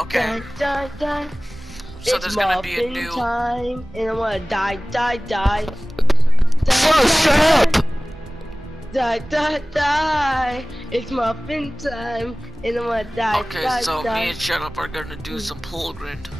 Okay. Die, die, die. So it's there's gonna be a new. time, and I wanna die, die, die. Die, Flo, die, shut up! Die, die, die. It's muffin time, and I wanna die, Okay, die, so die. me and Shut Up are gonna do some pull grind.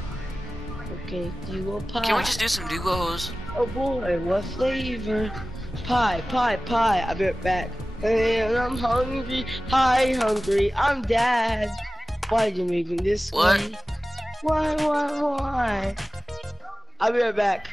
Okay, duo pie. Can we just do some duos? Oh boy, what flavor? Pie, pie, pie. I'll be right back. And I'm hungry, hi hungry, I'm dad. Why'd you make me this What? way? Why, why, why? I'll be right back.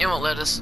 It won't let us.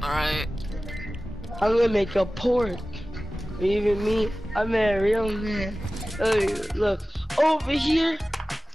Alright. I'm gonna make a pork. Even me, I'm a real man. Hey, look, over here.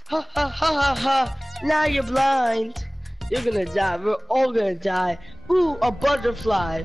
Ha ha ha ha ha. Now you're blind. You're gonna die. We're all gonna die. Ooh, a butterfly.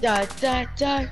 Die, die, die.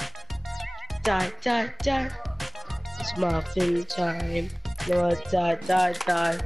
Die, die, die. It's muffin time. No, die, die, die.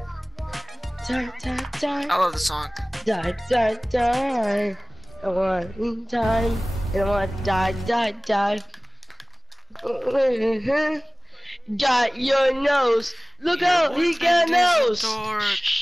Die, die, die. I love the song. Die, die, die. I want time. I want die, die, die. Got your nose. Look out, he got a nose.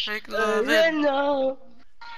Make Uh, no.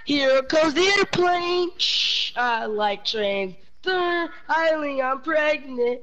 Here comes the airplane. Shh, I like trains. Third, Eileen, I'm pregnant.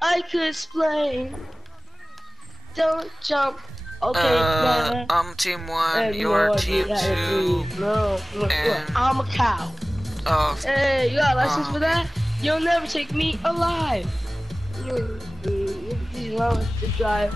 I could explain. Don't jump. Okay, Uh. I'm team one, And you're Lord, team you two. No, look, and- look, I'm a cow. Oh, Hey, you got a license Oh. for that? You'll never take me alive. You, you, you to drive?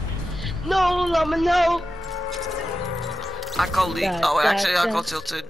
No, llama, no. I call Lee. Oh, actually, I call Tilted.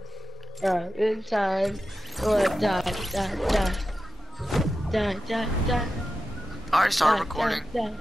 Uh, in time. Oh, die, die, die. Die, die, die. I already started die, recording. Die,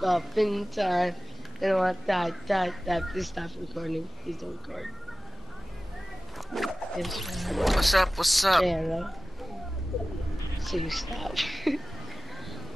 die. Up in time. You know what? Die, die, die. Please stop recording. Please don't record. What's up? What's up? Channel. So you stop.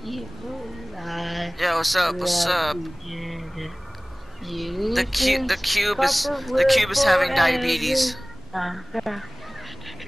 Yeah, what's up? What's up? You The cube, the cube is, the cube is having forever.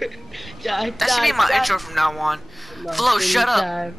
diabetes. Die, That should be my die. intro from now on. Die, Flo, shut up. die,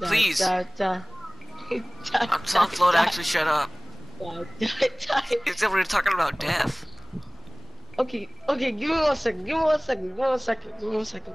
die, Please. I'm telling Flo to actually shut up. Except we're talking about death. Okay, okay, give me one second, give me one second, give me one second, give me one second.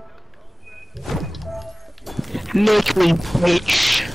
Make me rich.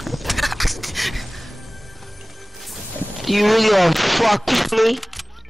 You really wanna fuck with me?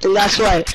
And that's right.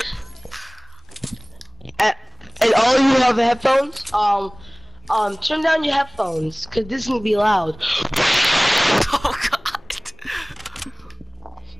And, and all you have headphones, um, um, turn down your headphones, cause this is gonna be loud. Oh god.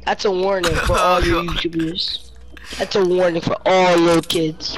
That's a warning for all you YouTubers. That's a warning for all little kids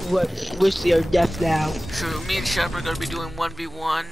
who wish they are deaf now. So me and Chef are gonna be doing 1v1.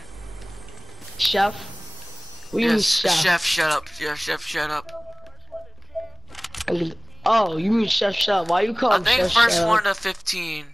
Chef? What do mean Yes, chef? chef, shut up. Yeah, chef, shut up. I'm Oh, you mean chef shut? Why you call I him think chef first one to 15.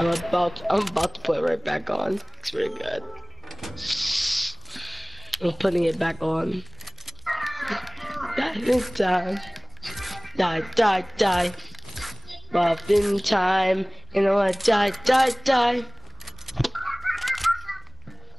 I'm about I'm about to put it right back on. It's very good. I'm putting it back on. Die this time. Die, die, die. Muffin time. And I wanna die, die, die.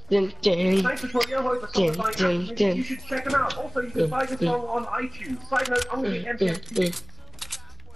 Dun. Thanks for your host Spotify dun, app. You should check them out. Also, you can find this song on iTunes. Side note, I'm gonna be MTF.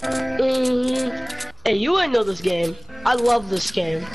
Mm. Hey, you wouldn't know this game. I love this game.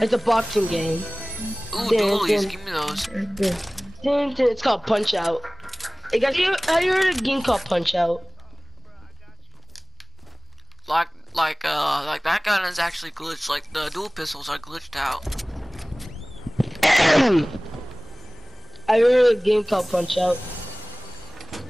It's a boxing game. Ooh, Dun, dualies, dun. give me those. Dun, dun. It's called Punch Out. Hey guys, you, have you heard of a game called Punch Out? Like, like, uh, like that gun is actually glitched. Like the dual pistols are glitched out. I heard of a game called Punch Out.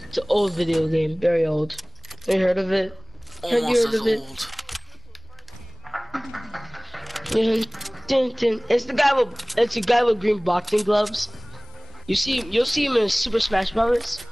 It's an old video game, very old. Have you heard of it? Almost as old. Dun, dun, dun. It's the guy with it's the guy with green boxing gloves. You see you'll see him in Super Smash Brothers.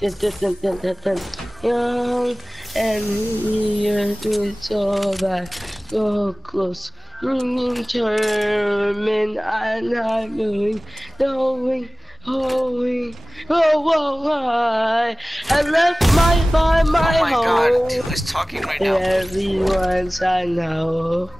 Dun, dun, dun, dun, dun, dun. Young and you're doing so bad. So close. Ringing determined, I'm not moving, knowing Oh, oh, oh, I, I left my, my, my, Oh my home. god, is talking right now. Everyone's I know.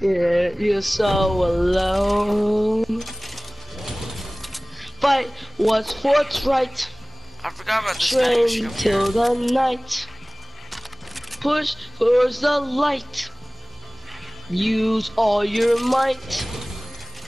Yeah, you're so alone. Fight what's what's right. I forgot about this Train till the night. Push towards the light. Use all your might.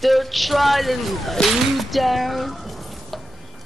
They'll try to let you down.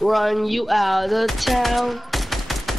Run you out of town.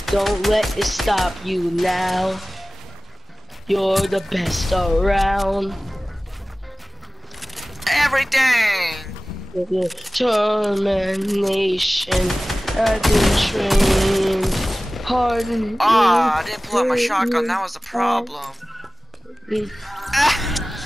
Don't let it stop you now. You're the best around. Everything! Determination. I've been trained. Pardon Ah, I didn't pull out my shotgun, that was the problem.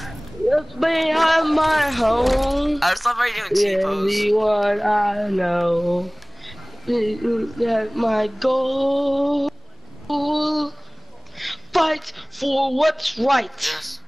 Just behind my home. I was already doing T-pose. Everyone I know. That's my goal. Fight for what's right. Yes.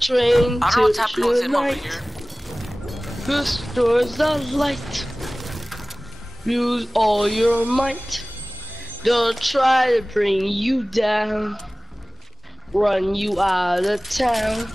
Train I don't know what's to happening with here. Restores the light. Use all your might. They'll try to bring you down. Run you out of town.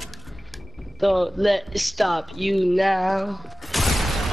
Don't let it stop you now.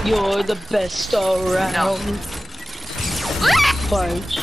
You're the best around. Punch,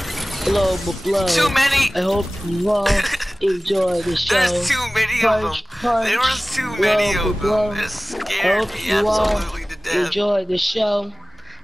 blow, blow, blow. Too many! I hope you all enjoy the show. There's too many of them. Punch, punch, There was too many of blow. them. It scared hope me you all absolutely to death. Enjoy the show.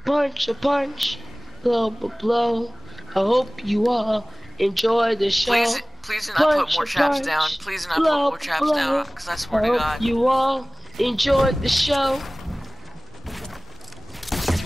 Punch a punch, blow blow. I hope you all enjoy the show. Please, please do not put more traps punch, down. Please do not put more traps blow. down, because I swear I to God. you all enjoyed the show.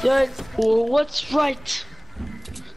Good for what's right.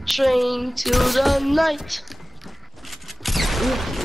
Train till the night.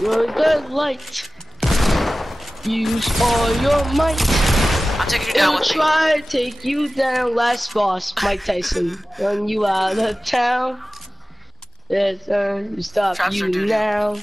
With the light. Use all your might. I'm taking you down with me. try to take you down. Last boss, Mike Tyson. Run you out of town. There's time uh, to stop Traps you now.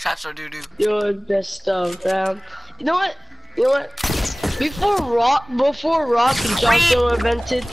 Traps are doo-doo. You're the best around. You know what? You know what? Before rock, before rock and Johnson were invented,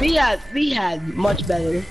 we had we had much better.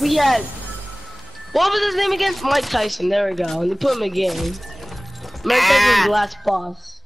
We had what was his name again? Mike Tyson. There we go. And they put him again. Mike Tyson's the last boss.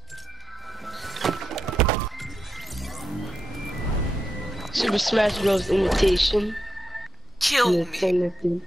Super Smash Bros. imitation. Kill me.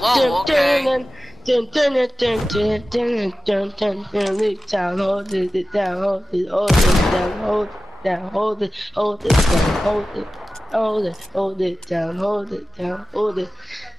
Whoa, okay. Dun, dun, dun, dun, dun, dun, dun, dun, dun, Look down, hold it down, hold it, hold it down, hold it down, hold it, hold it down, hold it, hold it, hold it down, hold it down, hold it,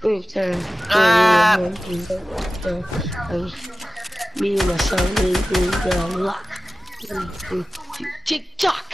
look down, Ah. down, um, Me and my son, we we gonna lock. Tick tock.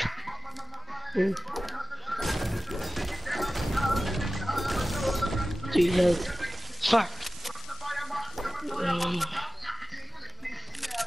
Three. Fuck. Mm.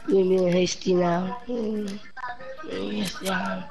You're being hasty now. Mm. Yes, yeah.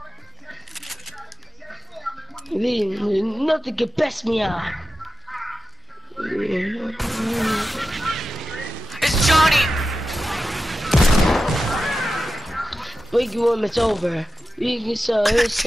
Nothing can pass me out. Mm. It's Johnny! Wake you up, it's over. Iggy so it's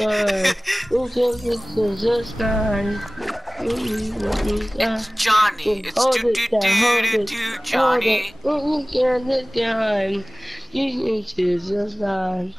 It's Johnny. It's do do do do Johnny. Look at the. You choose a sign.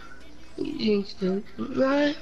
You choose a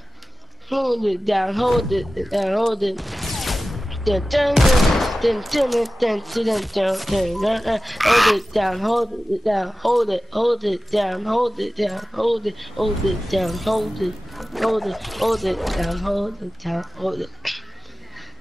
hold it down, hold it. Down, hold it. Hold it down, hold it down, hold it, hold it down, hold it down, hold it, hold it down, hold it, hold it, hold it down, hold it down, hold it.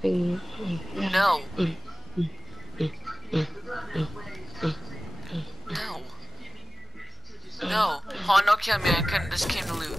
Mm, mm, No. mm, No. No. Oh, no, kill me. I couldn't. This came to. Loot.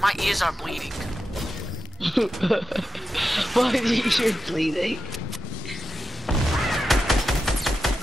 My ears are bleeding. Why are your ears bleeding?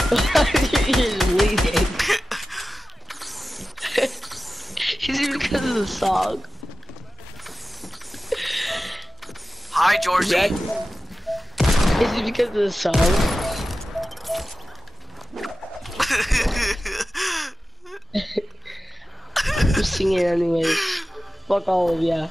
Why are ears bleeding? Is it because of the song? Hi, Georgie. Jack- Is it because of the song? I'm singing anyways. Fuck all of ya.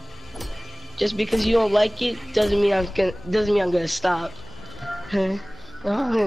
Just because you don't like it doesn't mean I'm gonna doesn't mean I'm gonna stop. I'm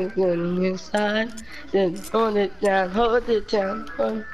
gonna inside, then hold it down, hold it down, hold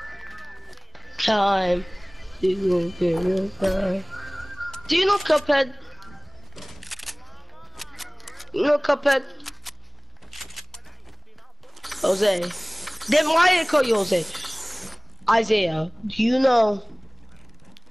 time. Do you know Cuphead? You know Cuphead? Jose. Then why did I call you Jose? Isaiah, do you know?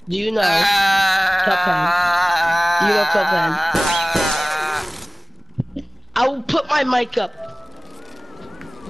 Do you know? Cuphead. You know Cuphead. I will put my mic up.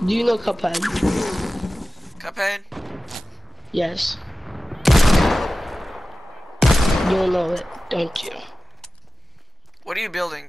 Do you know Cuphead? Cuphead? Yes. You'll know it, don't you? What are you building?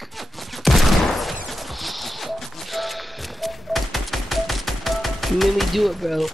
You made me do it, bro.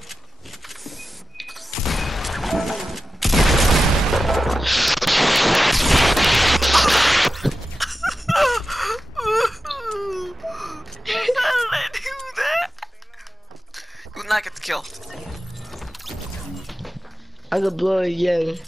Good night, get killed. I could blow again.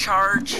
charge.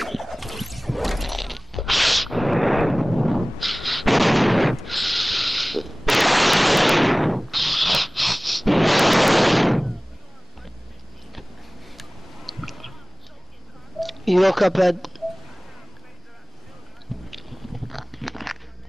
You look up at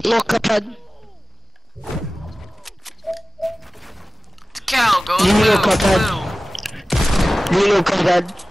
Look up at Cal, go You look up at You look up at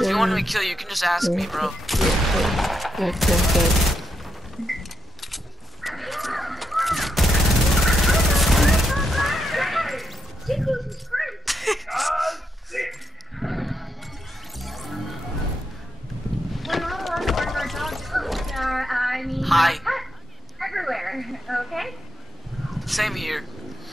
You want me to kill you, you can just ask me, bro.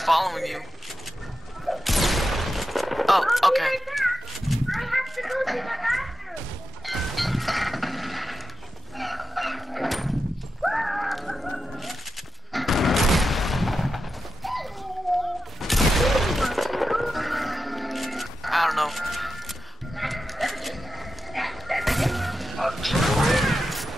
Following you.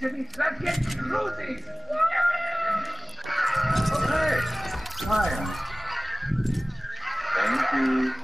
Timmy. Let's get cruising. Okay. Hi. Thank you.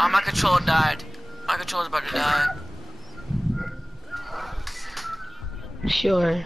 Oh, my controller died. My controller's about to die. Sure.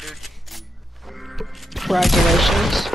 Alright, I'm back, my dude. Congratulations.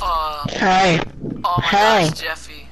Uh, Hi. oh my Hey. gosh, Jeffy.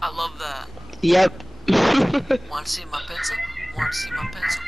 I love that. Yep. Want to see my pencil? Want to see my pencil?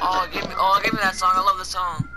Oh, give me, oh, give me that song. I love the song.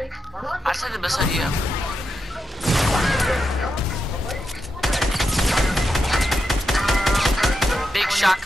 Know this, my daddy. My right I said the best idea. Big shock.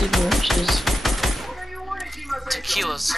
Divorces. Tequilas.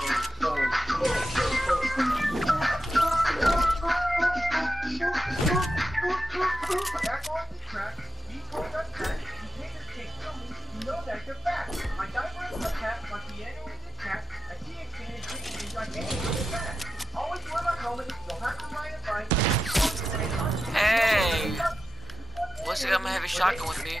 Shotgun with me?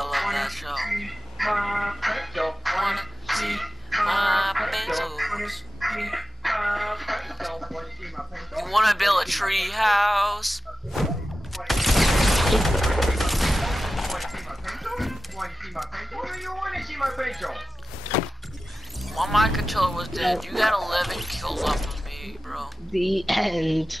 The end.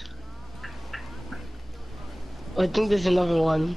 Oh, I think there's another one.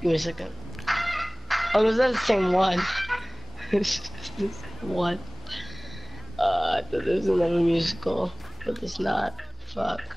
Give me a second. Oh, is that the same one? It's just this one. Uh, I thought there's another musical, but it's not. Fuck.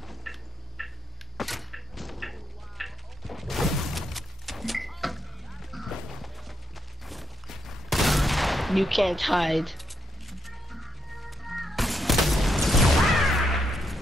You can't hide.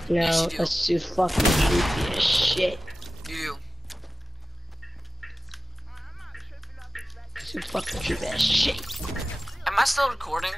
No, Yes, you do. that's too fucking creepy as shit. You. Too fucking creepy as shit. Am I still recording?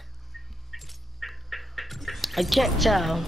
I can't tell.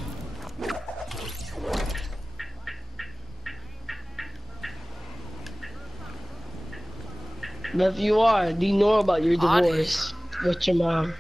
But if you are, do you know about your divorce with your mom?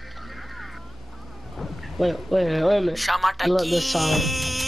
Wait, wait, wait a minute. I love this song.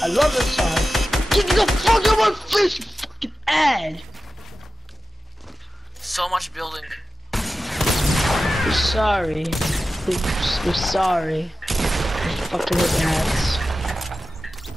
I love this song. Get the fuck out of my face, you fucking ad! So much building. I'm sorry. Oops, I'm sorry. Fucking with ads.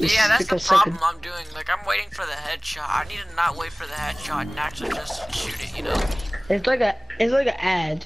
You Yeah, that's the a second- problem I'm doing. Like, I'm waiting for the headshot. I need to not wait for the headshot and actually just shoot it, you know? It's like a, it's like an ad.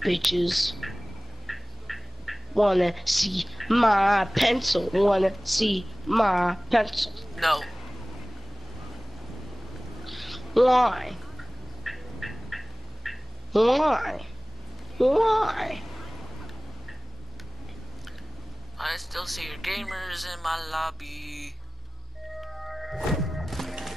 Bitches. Wanna see my pencil? Wanna see my pencil? No. Why? Why? Why? I still see your gamers in my lobby.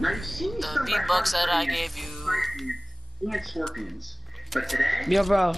Now you've seen me The start my beatbox that I gave you. brain and scorpions. But today, Yo, bro.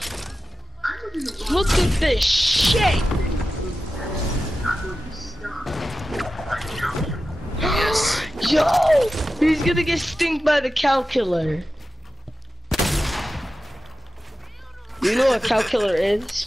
Look at this shit. not going to be stung by the calculator. Yes. Yo, he's gonna get stung by the cow killer. You know what a cow killer is?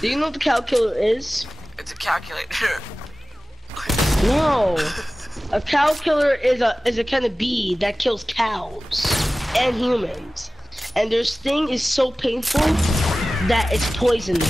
Do you know what the cow killer is? It's a calculator. No. A cow killer is a is a kind of bee that kills cows and humans. And their sting is so painful that it's poisonous.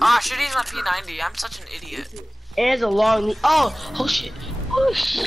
Ah, should use my P90. I'm such an idiot. It's a long oh oh shit. Oh shit.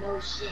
No shit.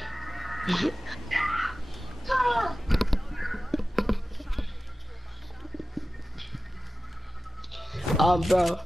Um bro.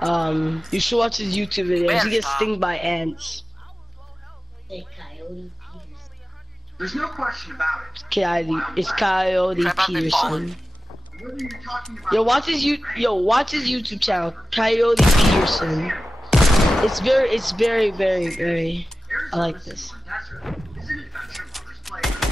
Um you should watch his YouTube videos. He gets stung by ants. Hey, Coyote Peters. There's no question about it. Coyote it's Coyote Crap, I've. Peterson. You're talking about Yo, watch his you yo, watch his YouTube channel, Coyote Peterson. It's very, it's very, very, very. I like this. Desert an adventure lover's playground.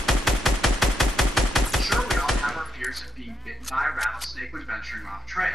Sure, we all have our fears of being bitten by a rattlesnake when venturing off trail.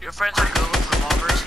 Your friends are good with revolvers.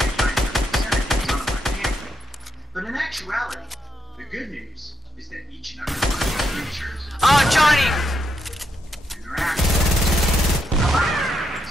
But in actuality, the good news is that each and every one of these creatures Oh, Johnny! interact.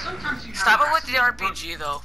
Sometimes you Stop it with the accidents RPG though.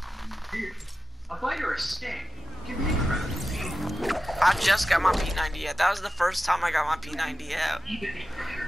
A bite or a sting can be incredibly painful. I just got my P90 yet. That was the first time I got my P90 yet.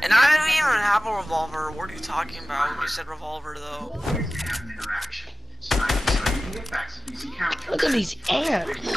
And I didn't even have a revolver. What are you talking about when you said revolver though? always to have an interaction. So I can show you the effects of these encounters. Look at these ants.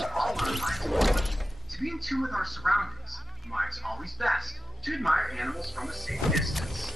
All our lives. To be in tune with our surroundings, why it's always best to admire animals from a safe distance.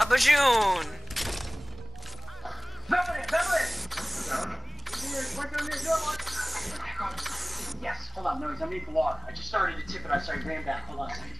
A bajoon! Yes, hold on, no, he's underneath the log. I just started to tip it, I started ran back. Hold on a second.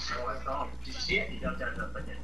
So I thought, Did you see it? he dumped that up like it.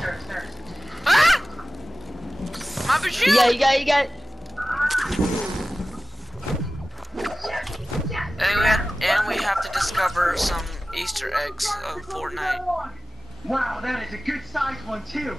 There, there. Ah! My bajoon! Yeah, you got, you got. And we, have, and we have to discover some Easter eggs of Fortnite. Wow, that is a good sized one too.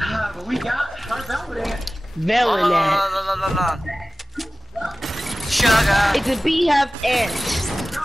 Uh, but we got our velvet ant. La la Velvet ant. la la la la. Sugar. It's a beehive ant.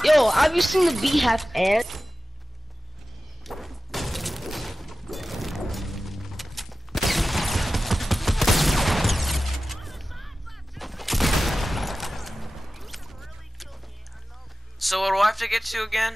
Yo, have you seen the beehive ant? So what do I have to get to again?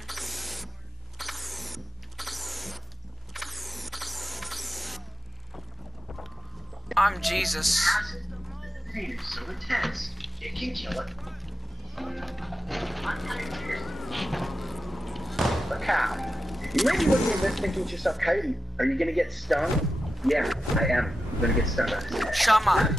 I'm Jesus. So intense. A cow. You may be looking at this thinking to yourself, Coyote, are you gonna get stung? Yeah, I am. I'm gonna get stung. Shama.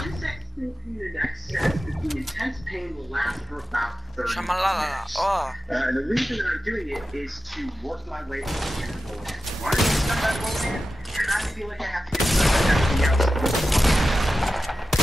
Insect sting from your neck says that the intense pain will last for about 30 Shama la la la. minutes. Oh. Uh, and the reason that I'm doing it is to work my way up to the goal end. Why do you get stung by the goal end? And I feel like I have to get stung by everything else.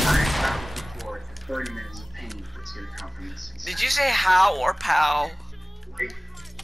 I found before the 30 minutes of pain that's gonna come from this. Did you say how or pow?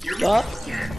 Here we What? again.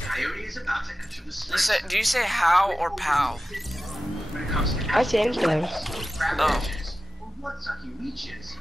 Coyote is about to enter the You slip. do you say how or pow? When it comes to I say anything. Oh.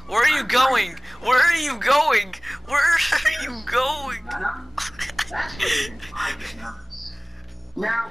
Where are you going? Where are you going? Where are you going? That's where you can find the numbers. Now,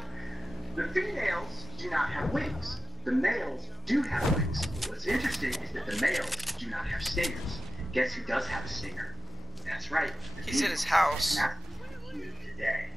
the females do not have wings. The males do have wings. What's interesting is that the males do not have stingers. Guess who does have a stinger? That's right. the He's in his house. And that's what we do today.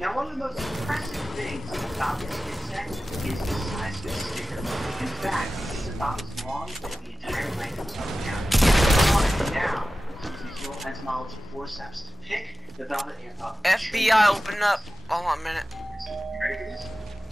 Now, one of the most impressive things about this insect is the size of its stinger. In fact, about as long as the entire length of. On it now, use little entomology forceps to pick the velvet ant up. FBI, open up. Hold on a minute. You ready for this?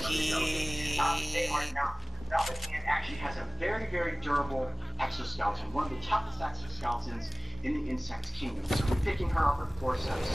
He. Um, they are not. The velvet ant actually has a very, very durable exoskeleton, one of the toughest exoskeletons in the insect kingdom. So we're picking her up with forceps.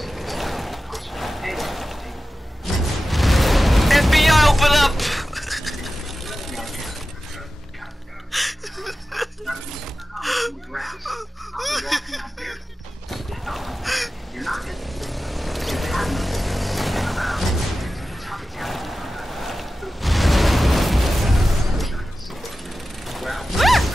FBI, open up.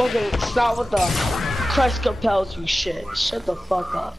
Fucking stop with the Christ compels you shit. Shut the fuck up.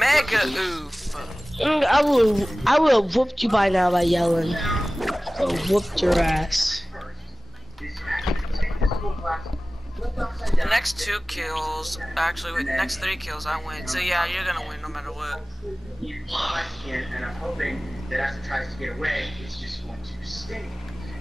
Mega oof. Mm, I will, I will have whooped you by now by yelling. I whooped your ass. This actually take this little glass, flip upside The next two kills, actually, wait, the next three kills, I win. So yeah, you're gonna win no matter what. in my skin, and I'm hoping that as it tries to get away, it's just sting.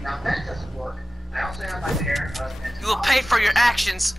Now, if that doesn't work, I also have my pair of You will pay for your actions.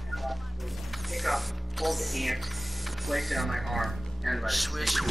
pick up, hold the ant, place it on my arm, and let it Swish. sting.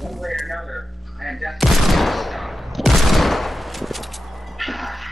One way or another, I am definitely.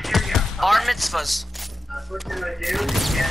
Here we go. Bar mitzvahs. Uh, first thing gonna do is get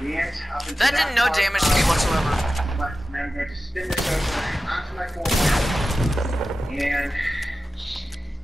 the ant up into That did no damage to me whatsoever. but I'm going to spin this over onto my forearm, and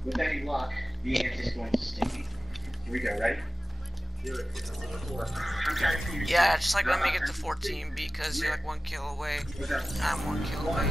with any luck, the ant is going to sting me. Here we go, ready? I'm trying to use Yeah, just like let me get to 14 because you're like one kill away. I'm one kill away.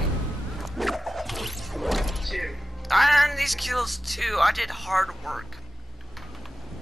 two. I earned these kills too. I did hard work.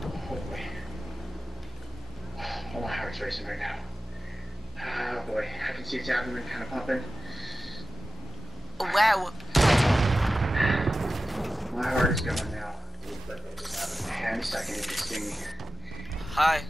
Oh boy. Oh, my heart's racing right now. Oh boy, I can see its abdomen kind of pumping. Wow. My heart is going now. Any second, it could sting me. Hi.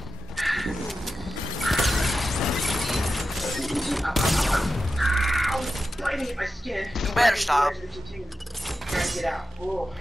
Ow! Biting at my skin. You better stop. Trying to get out. Oh.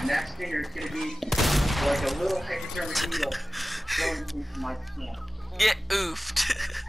And that stinger is gonna be like a little hypodermic needle going into my skin. Get oofed.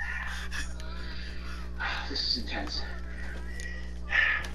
This is intense.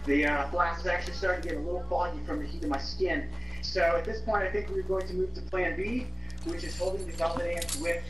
The uh, blast is actually starting to get a little foggy from the heat of my skin. So at this point, I think we're going to move to Plan B, which is holding the velvet ant with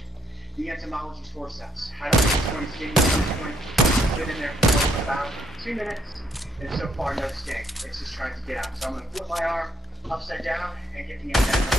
the entomologist's forceps. I don't think it's going to sting. It's going to sit in there for about two minutes, and so far no sting. It's just trying to get out. So I'm going to flip my arm upside down and get the ant out.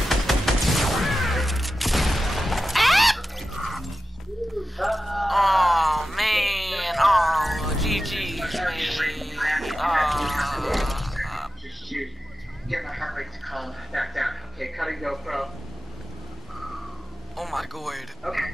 oh man. Oh, GG's man. Oh. Just to get my heart rate to calm back down. Okay, cut and go, pro. Oh my god. Okay.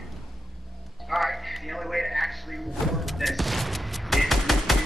Alright, the only way to actually move this is to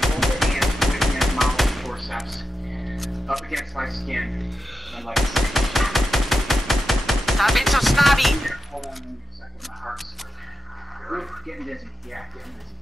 hold the hand with the entomology forceps up against my skin and like Stop being so snobby. hold on a second, my heart's Ooh, getting dizzy. Yeah, getting dizzy.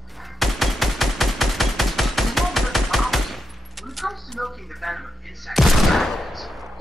The world of entomology, when it comes to milking the venom of insects and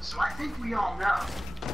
So I think we all know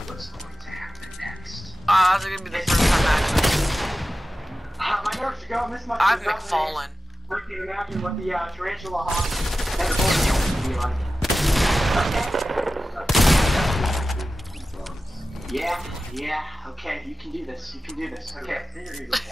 what's going to happen next. Ah, that's gonna be the first time actually. Uh, my there she go. This must I've be about McFallen. I can imagine what the uh, tarantula hawk and the would be like. Yeah, yeah, okay, you can do this, you can do this, okay.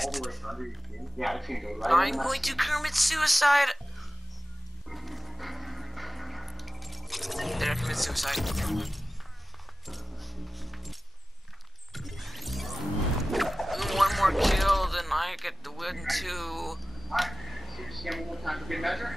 all the way under your skin. Yeah, it's gonna go right I'm going to commit suicide. Did I commit suicide? One more kill, then I get the win too. Alright, here's again one more time for good measure.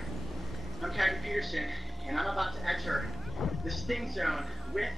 I'm Kevin Peterson, and I'm about to enter the sting zone with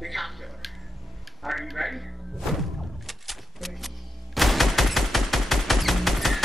the cop killer. Are you ready?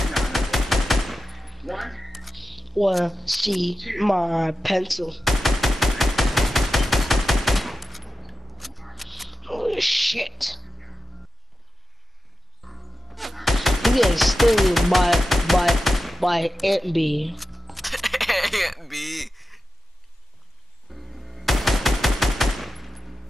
No, no. One, Wanna see my pencil? Oh shit. You getting stung by by by Ant Bee. B.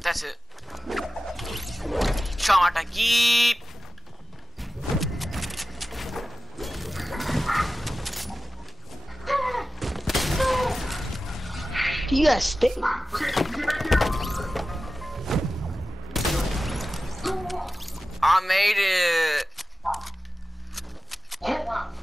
That's it. Shot a geep. You got sting. I made it. hold on.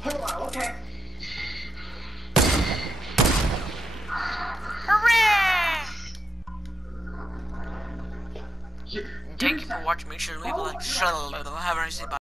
Hold on, okay. Hooray! Thank you for watching. Make sure to leave a like. shut up, Have a nice day. Bye.